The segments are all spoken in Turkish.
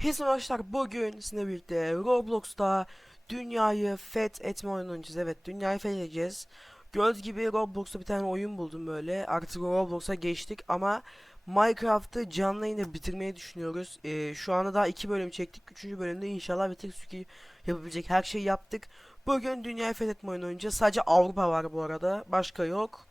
Hepsi arkadaşlar bugün sizinle birlikte Roblox'ta dünyayı fethetme oyunu oynayacağız. Evet dünyayı fethedeceğiz. Gördüğünüz gibi Roblox'ta bir tane oyun buldum böyle. Artık Roblox'a geçtik ama Minecraft'ı canlı yayında bitirmeyi düşünüyoruz. Ee, şu anda daha iki bölüm çektik. Üçüncü bölümde inşallah bitiririz çünkü yapabilecek her şeyi yaptık. Bugün dünyayı fethetme oyunu oynayacağız. Sadece Avrupa var bu arada. Başka yok.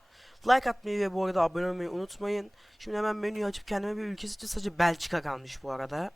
Like atmayı ve bu arada abone olmayı unutmayın. Şimdi hemen menüyü açıp kendime bir ülke seçeceğim. Sadece Belçika kalmış bu arada.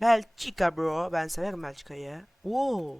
Belçika bro. Ben severim Belçika'yı. Oo.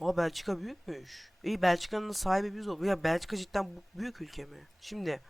O Belçika büyükmüş. İyi Belçika'nın sahibi biz ol. Ya Belçika cidden büyük ülke mi? Şimdi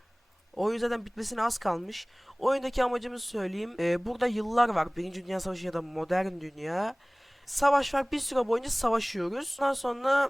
oyun zaten bitmesine az kalmış. Oyundaki amacımızı söyleyeyim. Ee, burada yıllar var. Birinci Dünya Savaşı ya da modern dünya. Savaş var. Bir süre boyunca savaşıyoruz. Ondan sonra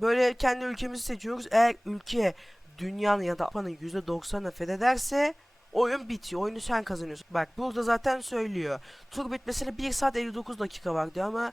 böyle kendi ülkemizi seçiyoruz. Eğer ülke dünyanın ya da Avrupa'nın %90'ını fethederse oyun bitiyor. Oyunu sen kazanıyorsun. Bak burada zaten söylüyor. Tur bitmesine 1 saat 59 dakika var ama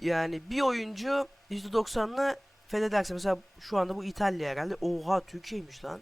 yani bir oyuncu %90'ını fethederse mesela şu anda bu İtalya herhalde. Oha Türkiye'ymiş lan.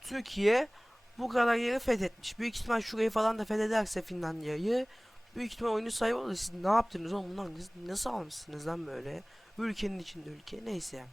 Türkiye bu kadar yeri fethetmiş. Büyük ihtimal şurayı falan da fethederse Finlandiya'yı büyük ihtimal oyunu sahibi olur. Siz ne yaptınız oğlum bunlar nasıl, almışsınız lan böyle? Ülkenin içinde ülke. Neyse.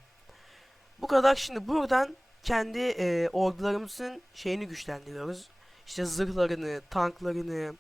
Bu kadar şimdi buradan kendi e, ordularımızın şeyini güçlendiriyoruz. İşte zırhlarını, tanklarını,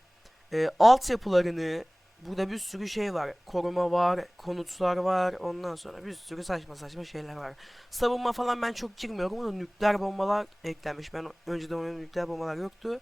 e, altyapılarını, burada bir sürü şey var. Koruma var, konutlar var, ondan sonra bir sürü saçma saçma şeyler var. Savunma falan ben çok girmiyorum. Burada nükleer bombalar eklenmiş. Ben önceden oyunda nükleer bombalar yoktu.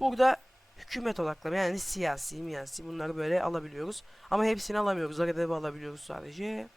Burada hükümet odaklı yani siyasi, miyasi bunları böyle alabiliyoruz. Ama hepsini alamıyoruz. Arada bir alabiliyoruz sadece.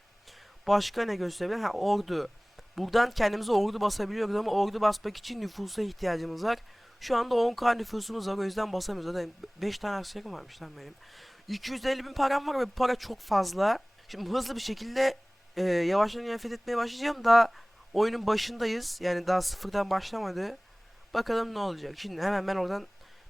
Başka ne gösterebilir? Ha ordu. Buradan kendimize ordu basabiliyoruz ama ordu basmak için nüfusa ihtiyacımız var. Şu anda 10k nüfusumuz var o yüzden basamıyoruz. Zaten 5 tane askerim varmış lan benim. 250 bin param var ve bu para çok fazla. Şimdi hızlı bir şekilde e, yavaştan nefret etmeye başlayacağım. Daha oyunun başındayız. Yani daha sıfırdan başlamadı. Bakalım ne olacak. Şimdi hemen ben oradan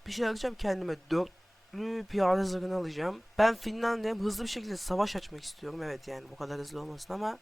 bir şey alacağım kendime. Dörtlü piyade zırhını alacağım. Ben Finlandiya'm hızlı bir şekilde savaş açmak istiyorum. Evet yani bu kadar hızlı olmasın ama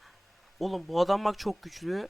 Oğlum bu adam bak çok güçlü.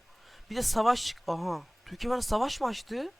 Bir de savaş. Aha. Türkiye bana savaş mı açtı?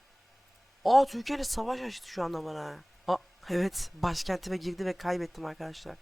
Aa Türkiye ile savaş açtı şu anda bana. Aa, evet başkentime girdi ve kaybettim arkadaşlar.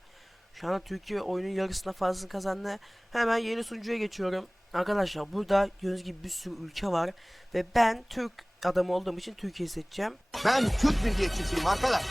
Şu anda Türkiye oyunun yarısına fazlasını kazandı. Hemen yeni sunucuya geçiyorum. Arkadaşlar burada gördüğünüz gibi bir sürü ülke var. Ve ben Türk adam olduğum için Türkiye'yi seçeceğim. Ben Türk milliyetçisiyim arkadaş.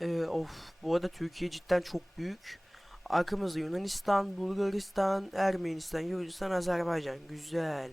Ee, of bu arada Türkiye cidden çok büyük. Arkamızda Yunanistan, Bulgaristan, Ermenistan, Gürcistan, Azerbaycan. Güzel.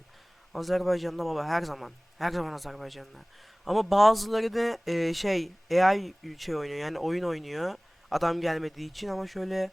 Azerbaycan'da baba her zaman. Her zaman Azerbaycan'da. Ama bazıları da e, şey AI şey oynuyor yani oyun oynuyor. Adam gelmediği için ama şöyle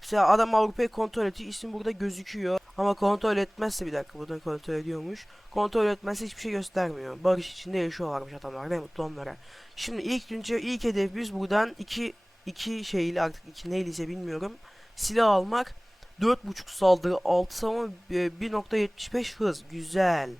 mesela adam Avrupa'yı kontrol ediyor. isim burada gözüküyor. Ama kontrol etmezse bir dakika buradan kontrol ediyormuş. Kontrol etmezse hiçbir şey göstermiyor. Barış içinde yaşıyorlarmış adamlar. Ne mutlu onlara. Şimdi ilk önce ilk hedefimiz buradan iki iki şeyle artık iki neyliyse bilmiyorum. Silah almak 4.5 saldırı 6 savunma e, 1.75 hız güzel.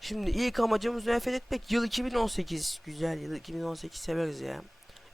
Şimdi ilk amacımız nefret etmek yıl 2018 güzel yıl 2018 severiz ya.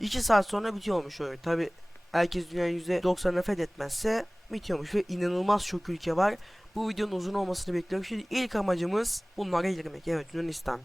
2 saat sonra bitiyormuş öyle tabi herkes dünyanın %90 nefret etmezse bitiyormuş ve inanılmaz çok ülke var. Bu videonun uzun olmasını bekliyorum. Şimdi ilk amacımız bunlara girmek. Evet Yunanistan.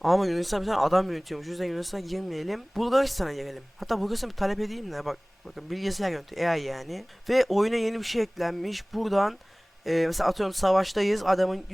Ama Yunanistan bir tane adam yönetiyormuş. O yüzden Yunanistan'a girmeyelim. Bulgaristan'a girelim. Hatta Bulgaristan'a bir talep edeyim de bak. Bakın bilgisayar yönetiyor. AI yani. Ve oyuna yeni bir şey eklenmiş. Buradan e, mesela atıyorum savaştayız. Adamın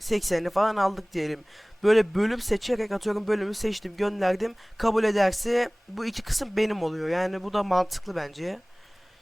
%80'ini falan aldık diyelim. Böyle bölüm seçerek atıyorum bölümü seçtim gönderdim. Kabul ederse bu iki kısım benim oluyor. Yani bu da mantıklı bence.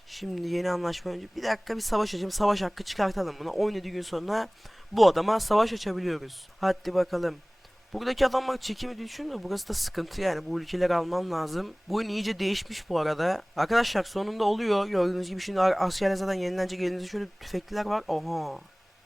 Şimdi yeni anlaşma önce bir dakika bir savaş açayım. Savaş hakkı çıkartalım buna. 17 gün sonra bu adama savaş açabiliyoruz. Hadi bakalım. Buradaki adamlar çekimi düşün de burası da sıkıntı yani bu ülkeleri almam lazım. Bu oyun iyice değişmiş bu arada. Arkadaşlar sonunda oluyor. Gördüğünüz gibi şimdi Asya'ya zaten yenilenecek elinizde şöyle tüfekliler var. Oha.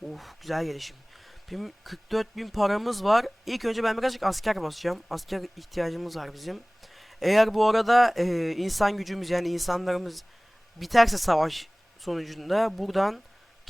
Uf güzel gelişim. Benim 44 bin paramız var. İlk önce ben birazcık asker basacağım. Asker ihtiyacımız var bizim. Eğer bu arada e, insan gücümüz yani insanlarımız biterse savaş sonucunda buradan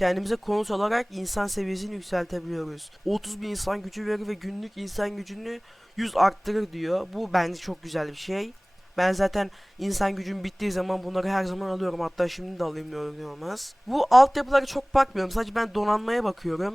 kendimize konut olarak insan seviyesini yükseltebiliyoruz. 30 bin insan gücü verir ve günlük insan gücünü 100 arttırır diyor. Bu bence çok güzel bir şey. Ben zaten insan gücüm bittiği zaman bunları her zaman alıyorum. Hatta şimdi de alayım ne ne olmaz. Bu altyapılara çok bakmıyorum. Sadece ben donanmaya bakıyorum.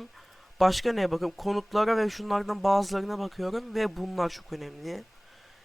Başka neye bakıyorum? Konutlara ve şunlardan bazılarına bakıyorum ve bunlar çok önemli.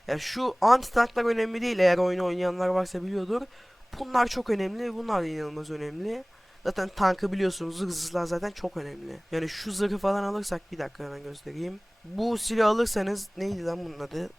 Ya şu anti tanklar önemli değil eğer oyunu oynayanlar varsa biliyordur. Bunlar çok önemli. Bunlar da inanılmaz önemli. Zaten tankı biliyorsunuz zırhsızlar zaten çok önemli. Yani şu zırhı falan alırsak bir dakika hemen göstereyim. Bu silahı alırsanız neydi lan bunun adı?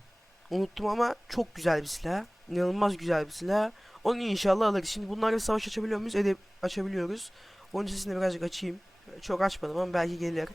Unuttum ama çok güzel bir silah. İnanılmaz güzel bir silah. Onu inşallah alırız. Şimdi bunlarla savaş açabiliyor muyuz? Edip açabiliyoruz. Onun sesini birazcık açayım. Çok açmadım ama belki gelir.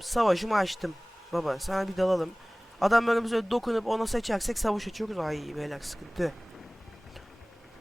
Savaşımı açtım. Baba sana bir dalalım. Adamlarımıza dokunup ona seçersek savaş açıyoruz. Ay beyler sıkıntı.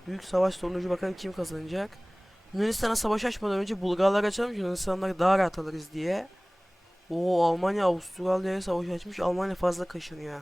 Büyük savaş sonucu bakalım kim kazanacak. Yunanistan'a savaş açmadan önce Bulgarlar açalım ki Yunanistanlar daha rahat alırız diye. Oo Almanya Avustralya'ya savaş açmış. Almanya fazla kaşınıyor.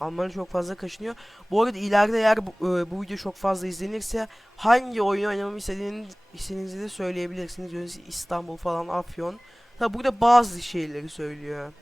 Almanya çok fazla kaşınıyor. Bu arada ileride eğer bu, e, bu video çok fazla izlenirse hangi oyunu oynamamı istediğiniz, istediğinizi de söyleyebilirsiniz. İstanbul falan Afyon. Tabi burada bazı şeyleri söylüyor.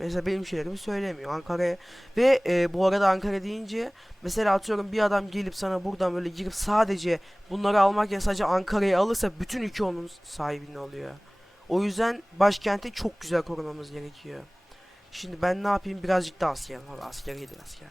Mesela benim şeylerimi söylemiyor. Ankara'ya ve e, bu arada Ankara deyince mesela atıyorum bir adam gelip sana buradan böyle girip sadece bunları almak ya sadece Ankara'yı alırsa bütün ülke onun sahibini alıyor. O yüzden başkenti çok güzel korumamız gerekiyor. Şimdi ben ne yapayım birazcık daha askerim. Abi asker yedir asker.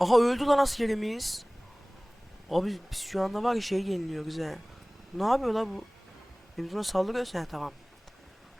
Aha öldü lan askerimiz. Abi biz şu anda var ya şey yeniliyoruz he. Ne yapıyor lan bu? E biz buna saldırıyoruz he tamam.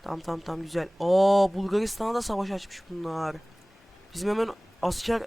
Tamam tamam tamam güzel. Aa Bulgaristan'a da savaş açmış bunlar. Bizim hemen asker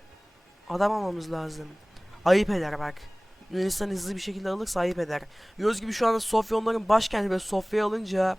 adam almamız lazım. Ayıp eder bak. Yunanistan hızlı bir şekilde alırsa ayıp eder. Göz gibi şu anda Sofya onların başkenti ve Sofya'yı alınca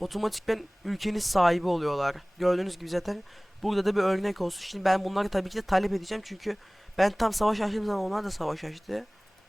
otomatikten ülkenin sahibi oluyorlar. Gördüğünüz gibi zaten burada da bir örnek olsun. Şimdi ben bunları tabii ki de talep edeceğim çünkü ben tam savaş açtığım zaman onlar da savaş açtı.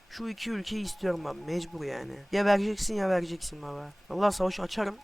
Şu iki ülkeyi istiyorum ben mecbur yani. Ya vereceksin ya vereceksin baba. Allah savaş açarım.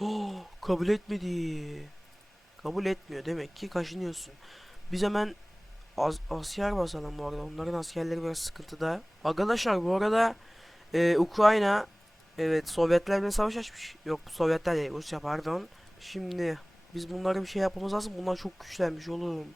Oh, kabul etmedi. Kabul etmiyor demek ki kaşınıyorsun. Biz hemen az asker basalım bu arada. Onların askerleri biraz sıkıntıda. Arkadaşlar bu arada e, Ukrayna evet Sovyetlerle savaş açmış. Yok Sovyetler değil Rusya pardon. Şimdi biz bunlara bir şey yapmamız lazım. Bunlar çok güçlenmiş oğlum.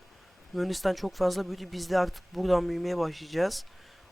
Yunanistan çok fazla büyüdü. Biz de artık buradan büyümeye başlayacağız.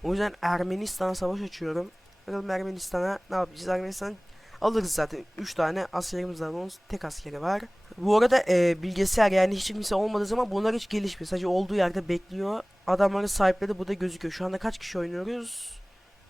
O yüzden Ermenistan'a savaş açıyorum. Bakalım Ermenistan'a ne yapacağız? Ermenistan alırız zaten. 3 tane askerimiz var. Onun tek askeri var. Bu arada e, bilgisayar yani hiç kimse olmadığı zaman bunlar hiç gelişmiyor. Sadece olduğu yerde bekliyor. Adamların sahipleri burada gözüküyor. Şu anda kaç kişi oynuyoruz?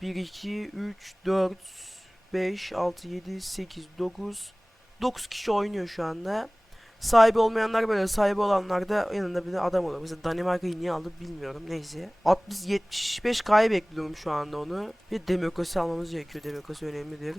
1, 2, 3, 4, 5, 6, 7, 8, 9. 9 kişi oynuyor şu anda. Sahibi olmayanlar böyle, sahibi olanlar da yanında bir adam oluyor. Mesela Danimarka'yı niye aldı bilmiyorum. Neyse. 60 75K'yı bekliyorum şu anda onu. Bir demokrasi almamız gerekiyor. Demokrasi önemlidir.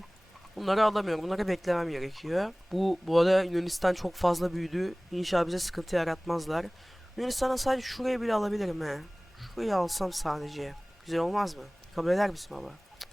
Bunları alamıyorum. Bunları beklemem gerekiyor. Bu bu arada Yunanistan çok fazla büyüdü. İnşallah bize sıkıntı yaratmazlar. Yunanistan'a sadece şurayı bile alabilirim he. Şurayı alsam sadece. Güzel olmaz mı? Kabul eder misin baba?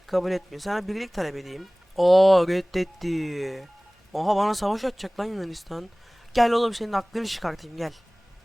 Kabul etmiyor. Sana birlik talep edeyim. Oo reddetti. Oha bana savaş açacak lan Yunanistan. Gel oğlum senin aklını çıkartayım gel.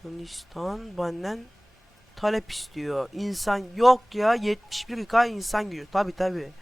Yunanistan benden talep istiyor. İnsan yok ya 71k insan gücü. Tabi tabi.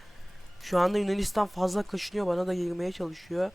Şu anda Yunanistan fazla kaşınıyor bana da girmeye çalışıyor.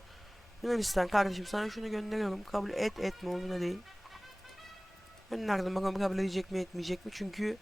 Yunanistan kardeşim sana şunu gönderiyorum. Kabul et etme umurumda değil. Gönderdim bakalım kabul edecek mi etmeyecek mi çünkü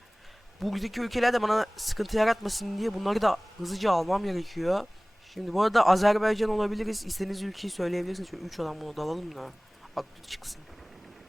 buradaki ülkeler de bana sıkıntı yaratmasın diye bunları da hızlıca almam gerekiyor. Şimdi bu arada Azerbaycan olabiliriz. İstediğiniz ülkeyi söyleyebilirsiniz. Şöyle 3 olan bunu da alalım da. Aklı çıksın.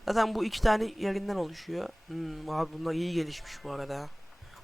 Zaten bu iki tane yerinden oluşuyor. Hmm, abi bunlar iyi gelişmiş bu arada.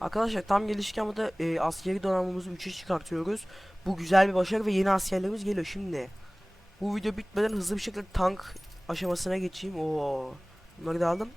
Arkadaşlar tam gelişken burada e, askeri donanmamızı 3'e çıkartıyoruz. Bu güzel bir başarı ve yeni askerlerimiz geliyor şimdi. Bu video bitmeden hızlı bir şekilde tank aşamasına geçeyim. Oo. Bunları da aldım.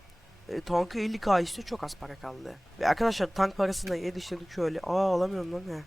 E, tankı 50k istiyor çok az para kaldı. Ve arkadaşlar tank parasını da yetiştirdik şöyle. Aa alamıyorum lan he.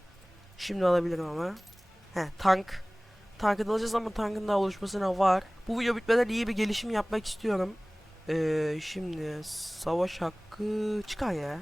Şimdi alabilirim ama. He tank. Tankı da alacağız ama tankın da oluşmasına var. Bu video bitmeden iyi bir gelişim yapmak istiyorum. Ee, şimdi savaş hakkı çıkar ya.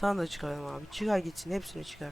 Sana da çıkaralım abi. Çıkar gitsin hepsini çıkar.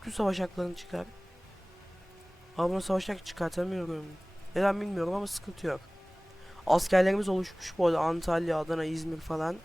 Bütün savaş haklarını çıkar. Abi bunu savaş hakkı çıkartamıyorum. Neden bilmiyorum ama sıkıntı yok. Askerlerimiz oluşmuş bu arada Antalya, Adana, İzmir falan.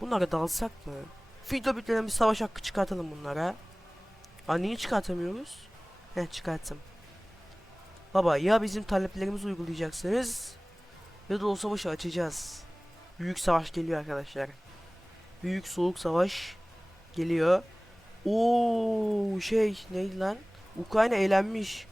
Bunlara dalsak mı? Video bitmeden bir savaş hakkı çıkartalım bunlara. Aa niye çıkartamıyoruz? Heh çıkarttım. Baba ya bizim taleplerimizi uygulayacaksınız ya da o savaşı açacağız. Büyük savaş geliyor arkadaşlar. Büyük soğuk savaş geliyor. Oo şey neydi lan? Ukrayna eğlenmiş.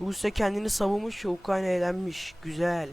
Rusya kendini savunmuş ve Ukrayna eğlenmiş. Güzel.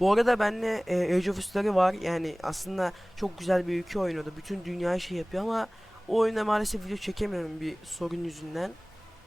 Bu arada benle e, Age of History var. Yani aslında çok güzel bir ülke oynuyordu. Bütün dünya şey yapıyor ama o oyuna maalesef video çekemiyorum bir sorun yüzünden.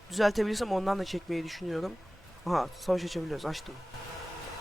Düzeltebilirsem ondan da çekmeyi düşünüyorum. Aha savaş açabiliyoruz açtım.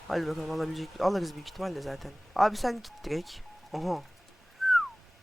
Hadi bakalım alabilecek alırız büyük ihtimalle zaten. Abi sen git direkt. Aha.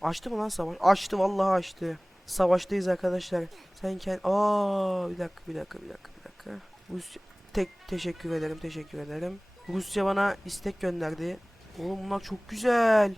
Açtı mı lan savaş? Açtı vallahi açtı. Savaştayız arkadaşlar. Sen kend... Aa bir dakika bir dakika bir dakika bir dakika. Rusya tek teşekkür ederim teşekkür ederim. Rusya bana istek gönderdi. Oğlum bunlar çok güzel.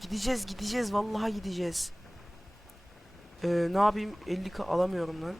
Gideceğiz gideceğiz vallahi gideceğiz. Ee, ne yapayım 50k alamıyorum lan.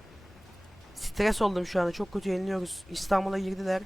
Stres oldum şu anda çok kötü yeniliyoruz. İstanbul'a girdiler.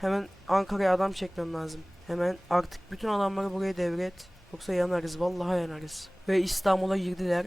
Hemen Ankara'ya adam çekmem lazım. Hemen artık bütün adamları buraya devret. Yoksa yanarız vallahi yanarız. Ve İstanbul'a girdiler.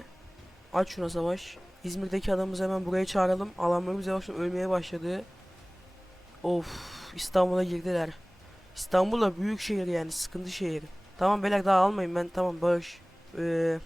Aç şuna savaş. İzmir'deki adamımızı hemen buraya çağıralım. Adamlarımız yavaştan ölmeye başladı. Of İstanbul'a girdiler. İstanbul da büyük şehir yani sıkıntı şehir. Tamam beyler daha almayın ben tamam bağış. Ee,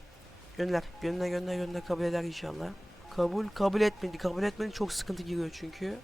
gönder gönder gönder gönder kabul eder inşallah. Kabul kabul etmedi kabul etmedi çok sıkıntı giriyor çünkü.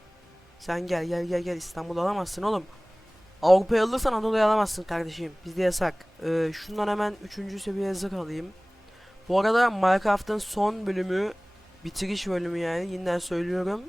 Sen gel gel gel gel İstanbul alamazsın oğlum. Avrupa'yı alırsan Anadolu'yu alamazsın kardeşim. Bizde yasak. Ee, şundan hemen 3. seviye zırh alayım. Bu arada Minecraft'ın son bölümü bitiriş bölümü yani yeniden söylüyorum.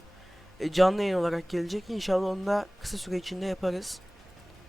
E, canlı yayın olarak gelecek. İnşallah onu da kısa süre içinde yaparız.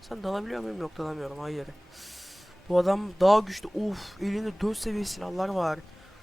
Sen dalabiliyor muyum? Yok dalamıyorum. Hayır. Bu adam daha güçlü. Of elinde 4 seviye silahlar var.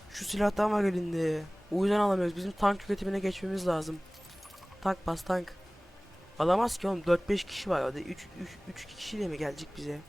Şu silahtan var elinde. O yüzden alamıyoruz. Bizim tank üretimine geçmemiz lazım. Tank bas tank. Alamaz ki oğlum 4-5 kişi var orada 3 3 3 kişiyle mi gelecek bize?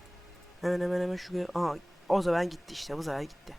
Hemen hemen hemen şuraya aha o zaman gitti işte bu zaman gitti.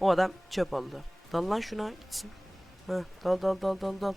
O adam çöp oldu. Dal lan şuna gitsin. Heh, dal dal dal dal dal.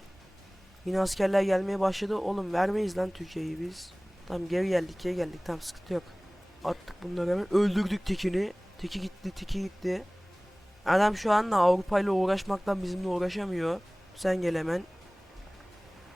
Yine askerler gelmeye başladı. Oğlum vermeyiz lan Türkiye'yi biz. Tamam geri geldik geri geldik tamam sıkıntı yok. Attık bunları hemen öldürdük tekini. Teki gitti teki gitti. Adam şu anda Avrupa ile uğraşmaktan bizimle uğraşamıyor. Sen gel hemen.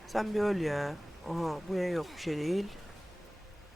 Sen bir öl ya. Aha bu ne yok bir şey değil.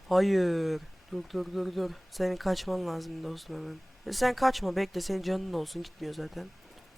Hayır. Dur dur dur dur. Senin kaçman lazım dostum hemen. E sen kaçma bekle senin canın olsun gitmiyor zaten.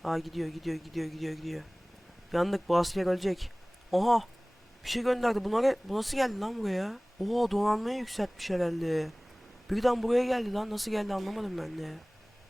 Aa gidiyor gidiyor gidiyor gidiyor gidiyor. Yandık bu asker ölecek. Oha. Bir şey gönderdi. Bunlara bu nasıl geldi lan buraya? Oha donanmayı yükseltmiş herhalde. Birden buraya geldi lan. Nasıl geldi anlamadım ben de.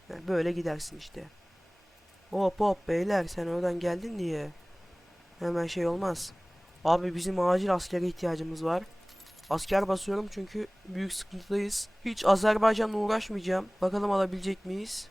Yani böyle gidersin işte. Hop hop beyler sen oradan geldin diye. Hemen şey olmaz. Abi bizim acil askere ihtiyacımız var. Asker basıyorum çünkü büyük sıkıntıdayız. Hiç Azerbaycan'la uğraşmayacağım. Bakalım alabilecek miyiz?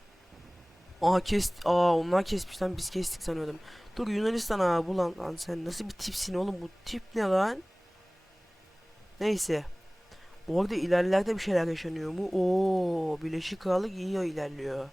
Aha kest. Aa onlar kesmiş lan biz kestik sanıyordum. Dur Yunanistan abi bu lan, lan sen nasıl bir tipsin oğlum bu tip ne lan? Neyse. Orada ilerlerde bir şeyler yaşanıyor mu? Oo, Birleşik Krallık iyi ilerliyor.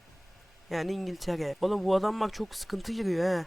Yani İngiltere. Oğlum bu adamlar çok sıkıntı giriyor he.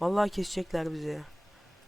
Vallahi kesecekler bizi.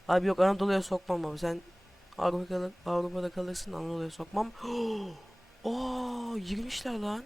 Abi yok Anadolu'ya sokmam abi sen Avrupa'da, Avrupa'da kalırsın Anadolu'ya sokmam. Aa, girmişler lan.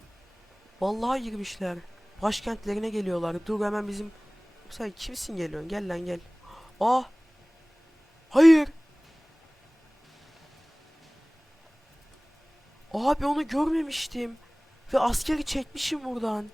Vallahi girmişler. Başkentlerine geliyorlar. Dur hemen bizim sen kimsin geliyorsun? Gel lan gel. Aa. Hayır. Abi onu görmemiştim. Ve askeri çekmişim buradan.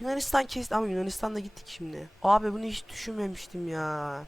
Yunanistan kesti ama Yunanistan'da gittik şimdi. Abi bunu hiç düşünmemiştim ya.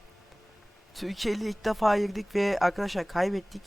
Türkiye ile ilk defa girdik ve arkadaşlar kaybettik.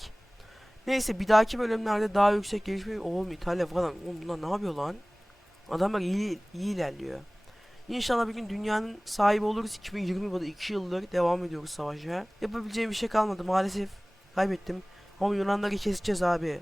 Neyse bir dahaki bölümlerde daha yüksek gelişme. Oğlum İtalya falan. Oğlum bunlar ne yapıyor lan? Adamlar iyi, iyi ilerliyor. İnşallah bir gün dünyanın sahibi oluruz. 2020 yılında 2 yıldır devam ediyoruz savaşa. Yapabileceğim bir şey kalmadı maalesef. Kaybettim. Ama Yunanları keseceğiz abi.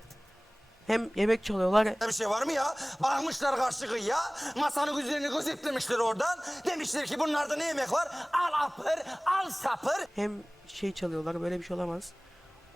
Hem yemek çalıyorlar Bir şey var mı ya? Almışlar karşı kıyıya. Masanın üzerine gözetlemişler oradan. Demişler ki bunlarda ne yemek var? Al apır, al sapır. hem şey çalıyorlar böyle bir şey olamaz.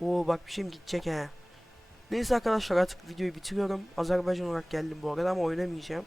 Oo bak bir şeyim gidecek he. Neyse arkadaşlar artık videoyu bitiriyorum. Azerbaycan olarak geldim bu arada ama oynamayacağım.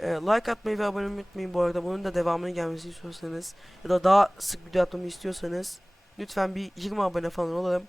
Ee, like atmayı ve abone olmayı unutmayın bu arada. Bunun da devamının gelmesini istiyorsanız ya da daha sık video atmamı istiyorsanız lütfen bir 20 abone falan olalım.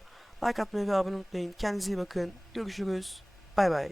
Like atmayı ve abone olmayı unutmayın. Kendinize iyi bakın. Görüşürüz. 拜拜。